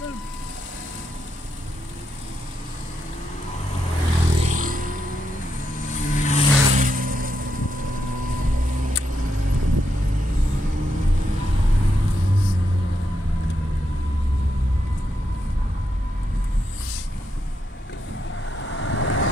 Yeah.